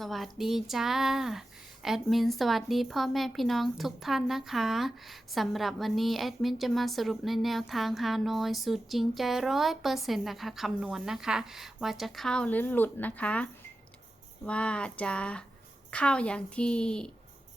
สวัสดีจ้า แอดมินสวัสดีพ่อแม่พี่น้องทุกท่านนะคะสำหรับวันนี้แอดมินจะมาสรุปในแนวทางฮานอยสูตรจริงใจร้อยเปอร์เซ็นต์นะคะคำนวณนะคะ ว่าจะเข้าหรือหลุดนะคะ ว่าจะเข้าอย่างที่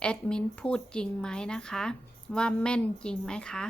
แอดมินพูดจริงไหมนะคะ ว่าแม่นจริงไหมคะ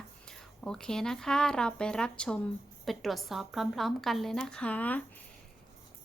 โอเคนะคะเราไปรับชมไปตรวจสอบพร้อม ๆ กันเลยนะคะ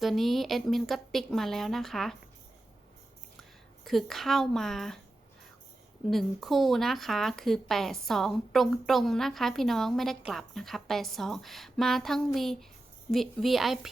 ตัวนี้แอดมินก็ติ๊กมาแล้วนะคะ คือเข้ามาหนึ่งคู่นะคะคือ 8 2 ตรงๆนะคะ พี่น้องไม่ได้กลับนะคะ 8 2 มาทั้ง V V VIP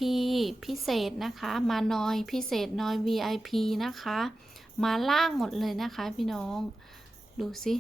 พิเศษนะคะ มานอยพิเศษนอย VIP นะคะ มาล่างหมดเลยนะคะพี่น้อง ดูสิ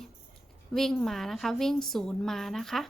วิ่งมานะคะ วิ่งศูนย์มานะคะ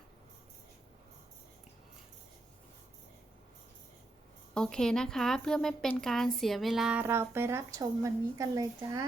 โอเคนะคะ เพื่อไม่เป็นการเสียเวลาเราไปรับชมวันนี้กันเลยจ้า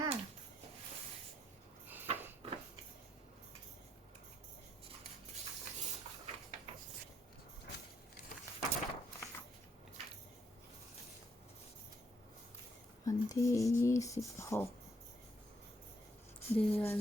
วันที่ 26 เดือน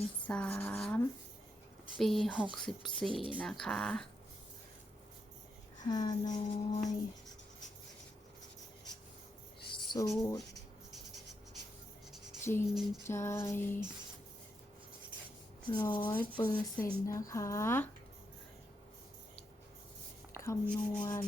3 ปี 64 นะคะฮานอย สูตร จริงใจร้อยเปอร์เซ็นต์นะคะคำนวณ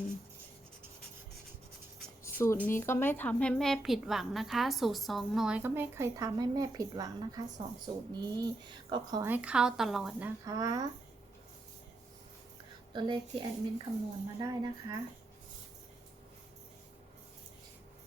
สูตรนี้ก็ไม่ทำให้แม่ผิดหวังนะคะ สูตรสองน้อยก็ไม่เคยทำให้แม่ผิดหวังนะคะสองสูตรนี้ ก็ขอให้เข้าตลอดนะคะ ตัวเลขที่แอดมินคำนวณมาได้นะคะ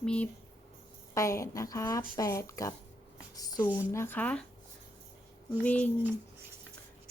มี 8 นะคะ 8 กับ 0 นะคะ วิ่ง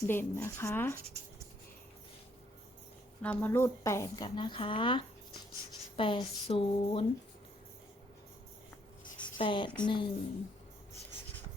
เด่นนะคะ เรามารูด 8 กันนะคะ 8 0 8 1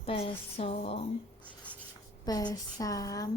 8 2 8 3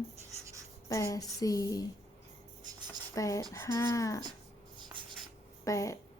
8 4 8 5 8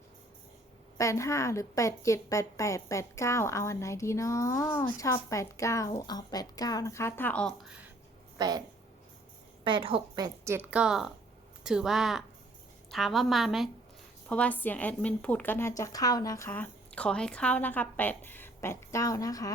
แปดห้าหรือแปดเจ็ดแปดแปดแปดเก้าเอาอันไหนดีเนาะชอบแปดเก้าเอาแปดเก้านะคะ ถ้าออกแปดแปดหกแปดเจ็ดก็ถือว่าถามว่ามาไหม เพราะว่าเสียงแอดมินพูดก็น่าจะเข้านะคะ ขอให้เข้านะคะแปดแปดเก้านะคะ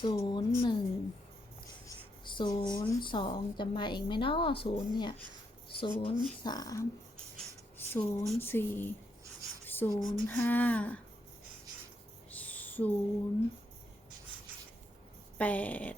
ศูนย์หนึ่งศูนย์สองจะมาอีกไหมเนาะศูนย์เนี่ยศูนย์สามศูนย์สี่ ศูนย์ห้าศูนย์แปด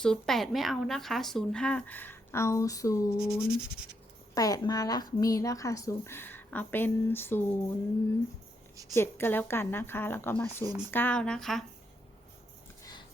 ศูนย์แปดไม่เอานะคะศูนย์ห้าเอาศูนย์แปดมาแล้ว มีแล้วค่ะศูนย์เอาเป็นศูนย์เจ็ดก็แล้วกันนะคะ แล้วก็มาศูนย์เก้านะคะ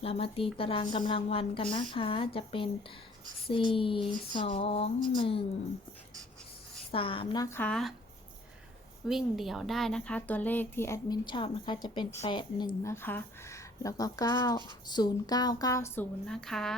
เรามาตีตารางกำลังวันกันนะคะ จะเป็นสี่สองหนึ่ง 3 นะคะ วิ่งเดี่ยวได้นะคะ ตัวเลขที่แอดมินชอบนะคะจะเป็น 81 นะคะ แล้วก็ 9 0990 นะคะ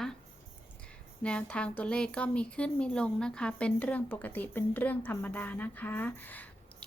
แนวทางตัวเลขก็มีขึ้นมีลงนะคะ เป็นเรื่องปกติเป็นเรื่องธรรมดานะคะ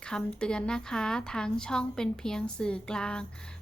คำเตือนนะคะทั้งช่องเป็นเพียงสื่อกลาง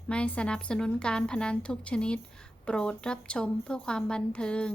ไม่สนับสนุนการพนันทุกชนิด โปรดรับชมเพื่อความบันเทิง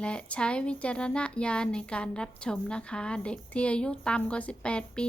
และใช้วิจารณญาณในการรับชมนะคะ เด็กที่อายุต่ำกว่า 18 ปี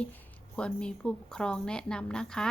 ควรมีผู้ปกครองแนะนำนะคะ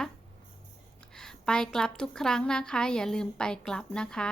ไปกลับทุกครั้งนะคะ อย่าลืมไปกลับนะคะ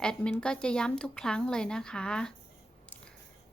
แอดมินก็จะย้ำทุกครั้งเลยนะคะ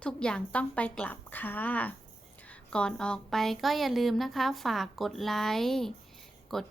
ทุกอย่างต้องไปกลับค่ะ ก่อนออกไปก็อย่าลืมนะคะ ฝากกดไลค์ กด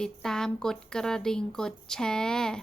ติดตาม กดกระดิ่ง กดแชร์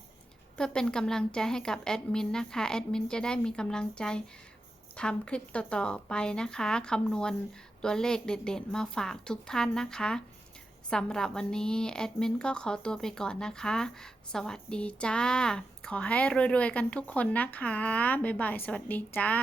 พื่อเป็นกำลังใจให้กับแอดมินนะคะแอดมินจะได้มีกำลังใจทำคลิปต่อๆไปนะคะคำนวณตัวเลขเด็ดๆ มาฝากทุกท่านนะคะสำหรับวันนี้แอดมินก็ขอตัวไปก่อนนะคะ สวัสดีจ้า ขอให้รวยๆกันทุกคนนะคะ บ๊ายบาย สวัสดีจ้า